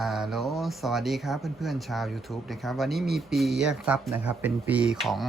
ฮัลโหล สวัสดีครับเพื่อนๆชาว YouTube นะครับ วันนี้มีปีแยกทรัพย์นะครับ เป็นปีของ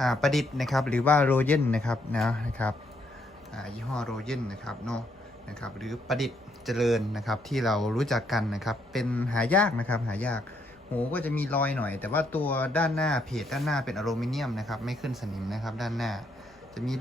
อประดิษฐ์นะครับ หรือว่าโรเยนนะครับนะนะครับยี่ห้อโรเยนนะครับเนาะนะครับหรือประดิษฐ์เจริญนะครับที่เรารู้จักกันนะครับ เป็นหายากนะครับหายากหูก็จะมีรอยหน่อย แต่ว่าตัวด้านหน้าเพจด้านหน้าเป็นอลูมิเนียมนะครับ ไม่ขึ้นสนิมนะครับ ด้านหน้า จะมี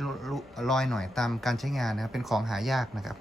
รอยหน่อยตามการใช้งานนะครับเป็นของหายากนะครับ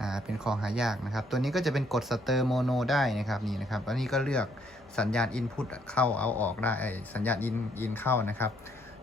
อ่าเป็นของหายากนะครับ ตัวนี้ก็จะเป็นกดสเตอร์โมโนได้นะครับนี่นะครับอันนี้ก็เลือกสัญญาณ Input เข้าเอาออกได้สัญญาณ In In เข้านะครับ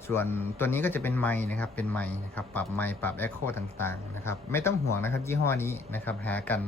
ส่วนตัวนี้ก็จะเป็นไมค์นะครับเป็นไมค์นะครับปรับไมค์ปรับ Echo ต่างๆนะครับไม่ต้องห่วงนะครับยี่ห้อนี้นะครับหากัน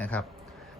นะครับ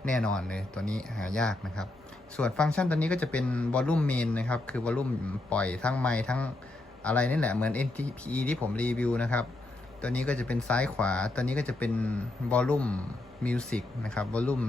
แน่นอนเลยตัวนี้หายากนะครับ ส่วนฟังก์ชันตัวนี้ก็จะเป็นวอลลุ่มเมนนะครับ คือวอลลุ่มปล่อยทั้งไมค์ทั้งอะไรนี่แหละเหมือน NTPE ที่ผมรีวิวนะครับ ตัวนี้ก็จะเป็นซ้ายขวา ตัวนี้ก็จะเป็นวอลลุ่มมิวสิกนะครับวอลลุ่ม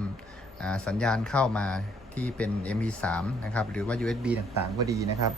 สัญญาณเข้ามาที่เป็น MP3 นะครับ หรือว่า USB ต่างๆก็ดีนะครับ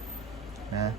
นะ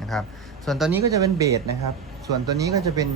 นะครับ ส่วนตัวนี้ก็จะเป็นเบสนะครับ ส่วนตัวนี้ก็จะเป็น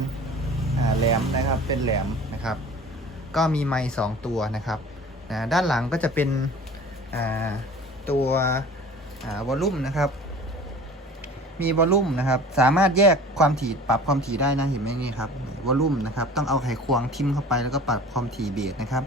แหลมนะครับ เป็นแหลมนะครับ ก็มีไมค์สองตัวนะครับนะด้านหลังก็จะเป็นตัววอลลุ่มนะครับ มีวอลลุ่มนะครับ สามารถแยกความถี่ปรับความถี่ได้นะเห็นไหมนี่ครับวอลลุ่มนะครับ ต้องเอาไขควงทิ่มเข้าไปแล้วก็ปรับความถี่เบสนะครับ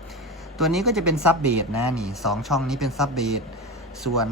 ตัวนี้ก็จะเป็นซับเบสนะนี่สองช่องนี้เป็นซับเบสส่วน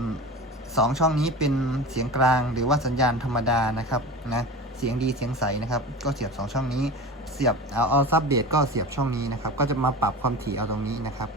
สองช่องนี้เป็นเสียงกลางหรือว่าสัญญาณธรรมดานะครับนะเสียงดีเสียงใสนะครับ ก็เสียบสองช่องนี้ เสียบเอาเอาซับเบสก็เสียบช่องนี้นะครับ ก็จะมาปรับความถี่เอาตรงนี้นะครับ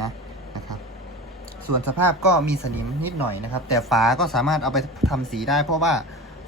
นะนะครับ ส่วนสภาพก็มีสนิมนิดหน่อยนะครับ แต่ฝาก็สามารถเอาไปทำสีได้ เพราะว่า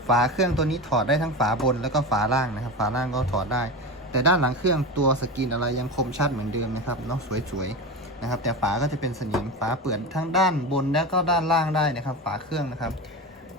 ฝาเครื่องตัวนี้ถอดได้ทั้งฝาบนแล้วก็ฝาล่างนะครับ ฝาล่างก็ถอดได้ แต่ด้านหลังเครื่องตัวสกรีนอะไรยังคมชัดเหมือนเดิมนะครับเนาะสวยๆนะครับ แต่ฝาก็จะเป็นสนิมฝาเปิดทั้งด้านบนและก็ด้านล่างได้นะครับ ฝาเครื่องนะครับ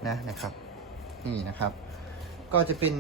นะนะครับ นี่นะครับ ก็จะเป็น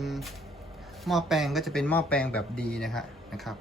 หม้อแปลงก็จะเป็นหม้อแปลงแบบดีนะครับนะครับ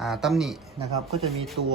อ่าตำหนินะครับก็จะมีตัว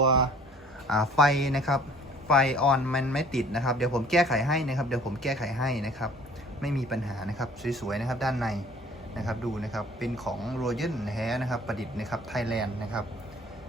ไฟนะครับ ฟออนมันไม่ติดนะครับ เดี๋ยวผมแก้ไขให้นะครับ เดี๋ยวผมแก้ไขให้นะครับ ไม่มีปัญหานะครับ สวยๆนะครับด้านในนะครับ ดูนะครับ เป็นของโรเยนแท้นะครับ ประดิษฐ์นะครับไทยแลนด์นะครับ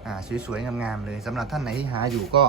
อ่า สวยๆงามๆเลยสำหรับท่านไหนที่หาอยู่ก็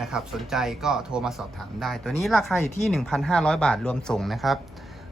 นะครับ สนใจก็โทรมาสอบถามได้ ตัวนี้ราคาอยู่ที่ 1,500 บาทรวมส่งนะครับ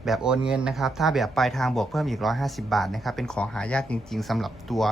แบบโอนเงินนะครับ ถ้าแบบปลายทางบวกเพิ่มอีก 150 บาทนะครับ เป็นของหายากจริง ๆสำหรับตัว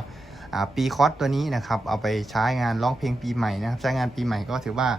อ่าปีคอสตัวนี้นะครับ เอาไปใช้งานร้องเพลงปีใหม่นะครับ ใช้งานปีใหม่ก็ถือว่า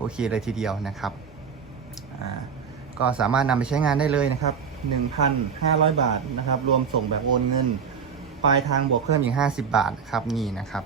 โอเคเลยทีเดียวนะครับอ่าก็สามารถนำไปใช้งานได้เลยนะครับ 1,500 บาทนะครับ รวมส่งแบบโอนเงิน ปลายทางบวกเพิ่มอีก 50 บาทครับนี่นะครับ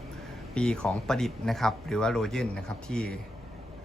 ปีของประดิษฐ์นะครับ หรือว่าโรเจนนะครับที่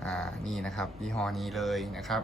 อ่านี่นะครับยี่ห้อนี้เลยนะครับ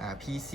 อ่า PC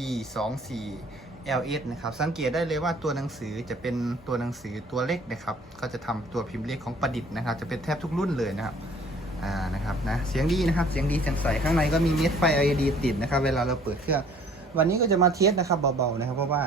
E 2 4 LS นะครับ สังเกตได้เลยว่าตัวหนังสือจะเป็นตัวหนังสือตัวเล็กนะครับ ก็จะทำตัวพิมพ์เล็กของประดิษฐ์นะครับ จะเป็นแทบทุกรุ่นเลยนะครับ อ่านะครับนะเสียงดีนะครับเสียงดีเสียงใสข้างในก็มีเม็ดไฟ LED ติดนะครับเวลาเราเปิดเครื่อง วันนี้ก็จะมาเทสนะครับเบาๆนะครับเพราะว่า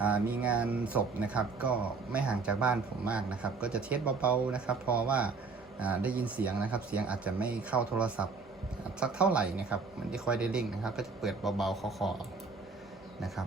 อ่ามีงานศพนะครับก็ไม่ห่างจากบ้านผมมากนะครับ ก็จะเทสเบาๆนะครับ เพราะว่าอ่าได้ยินเสียงนะครับ เสียงอาจจะไม่เข้าโทรศัพท์สักเท่าไหร่นะครับมันไม่ค่อยได้เร่งนะครับ ก็จะเปิดเบาๆคอๆนะครับ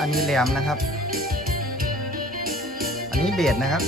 อันนี้แหลมนะครับ อันนี้เบสนะครับ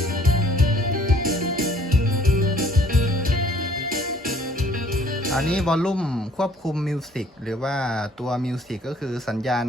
อันนี้วอลลุ่มควบคุมมิวสิกหรือว่าตัวมิวสิกก็คือสัญญาณ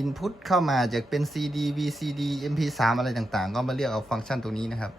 Input เข้ามาจากเป็น CD VCD MP3 อะไรต่างๆ ก็มาเรียกเอาฟังก์ชันตรงนี้นะครับ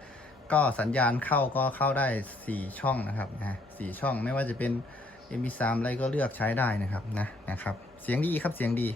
ก็สัญญาณเข้าก็เข้าได้ 4 ช่องนะครับนะสช่องไม่ว่าจะเป็น MP3 อะไรก็เลือกใช้ได้นะครับนะนะครับ เสียงดีครับเสียงดี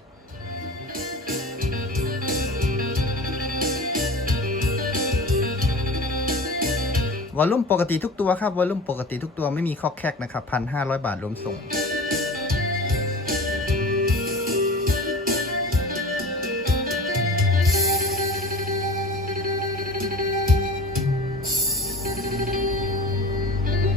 วอลลุ่มปกติทุกตัวครับวอลลุ่มปกติทุกตัวไม่มีข้อแคกนะครับพันห้าร้อยบาทรวมส่ง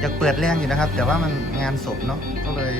อยากเปิดแรงอยู่นะครับ แต่ว่ามันงานศพเนาะก็เลย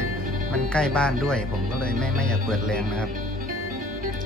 มันใกล้บ้านด้วย ผมก็เลยไม่ไม่อยากเปิดแรงนะครับ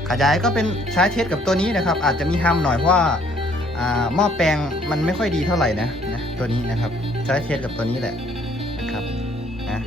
ขยายก็เป็นใช้เทสกับตัวนี้นะครับ อาจจะมีฮัมหน่อยเพราะว่าอ่าหม้อแปลงมันไม่ค่อยดีเท่าไหร่นะนะตัวนี้นะครับ ใช้เทสกับตัวนี้แหละนะครับนะ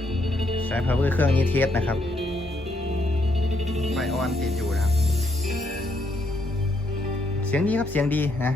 ใช้ power เครื่องนี้เทสนะครับไฟออนติดอยู่นะครับ เสียงดีครับเสียงดีนะ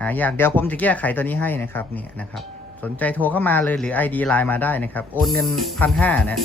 หายากเดี๋ยวผมจะแก้ไขตัวนี้ให้นะครับเนี่ยนะครับ สนใจโทรเข้ามาเลยหรือ ID ไลน์มาได้นะครับ โอนเงินพันห้านะ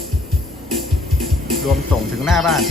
รวมส่งถึงหน้าบ้าน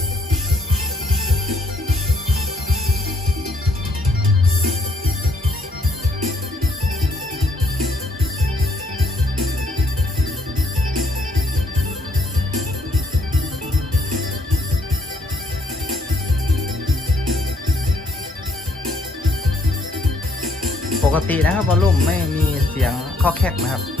ปกตินะครับวอลลุ่มไม่มีเสียงข้อแคกนะครับ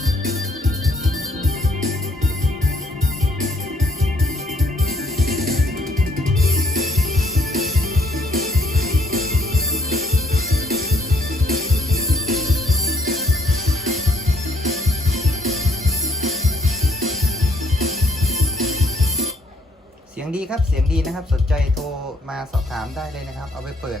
เสียงดีครับ เสียงดีนะครับ สนใจโทรมาสอบถามได้เลยนะครับ เอาไปเปิด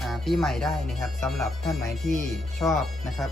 อ่าปีใหม่ได้นะครับสำหรับท่านไหนที่ชอบนะครับ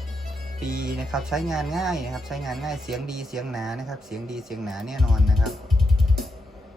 ปีนะครับใช้งานง่ายนะครับ ใช้งานง่ายเสียงดีเสียงหนานะครับ เสียงดีเสียงหนาแน่นอนนะครับ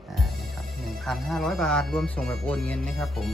อ่านะครับหนึ่งพันห้าร้อยบาทรวมส่งแบบโอนเงินนะครับ ผม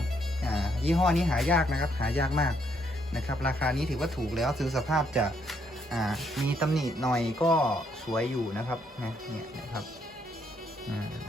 อ่ายี่ห้อนี้หายากนะครับ หายากมากนะครับ ราคานี้ถือว่าถูกแล้วซื้อสภาพจะอ่ามีตำหนิหน่อยก็สวยอยู่นะครับนะเนี่ยนะครับ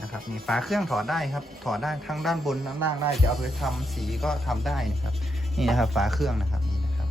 นะครับนี่ฝาเครื่องถอดได้ครับถอดได้ทั้งด้านบนด้านล่างได้จะเอาไปทำสีก็ทำได้นะครับ นี่นะครับฝาเครื่องนะครับนี่นะครับ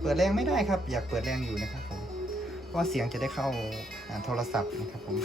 เปิดแรงไม่ได้ครับ อยากเปิดแรงอยู่นะครับผมเพราะว่าเสียงจะได้เข้าโทรศัพท์นะครับผม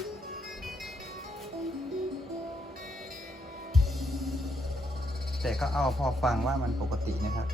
แต่ก็เอาพอฟังว่ามันปกตินะครับ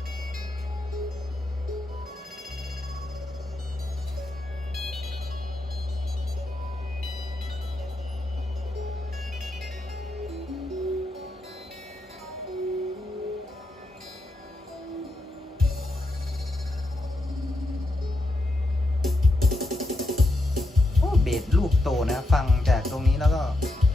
นะฟังจากตรงนี้แล้วก็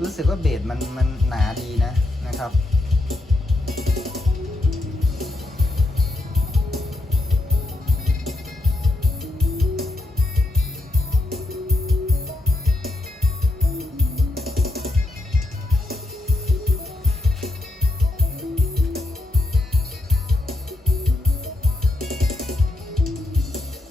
รู้สึกว่าเบสมันมันหนาดีนะนะครับ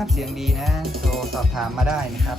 ครับเสียงดีนะโทรสอบถามมาได้นะครับ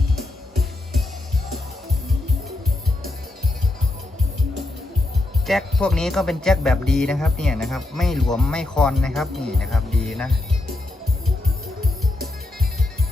แจ็คพวกนี้ก็เป็นแจ็คแบบดีนะครับเนี่ยนะครับไม่หลวมไม่คอนนะครับนี่นะครับดีนะ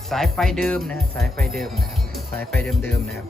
สายไฟเดิมนะสายไฟเดิมนะครับสายไฟเดิมๆนะครับ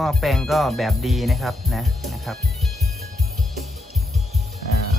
ม้อแปลงก็แบบดีนะครับนะนะครับอ่า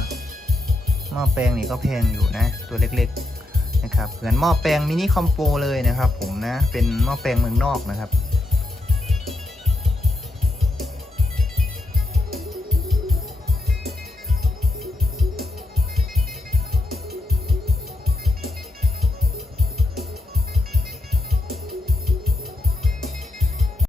หม้อแปลงนี่ก็แพงอยู่นะตัวเล็กๆนะครับเหมือนหม้อแปลงมินิคอมโปเลยนะครับ ผมนะเป็นหม้อแปลงเมืองนอกนะครับ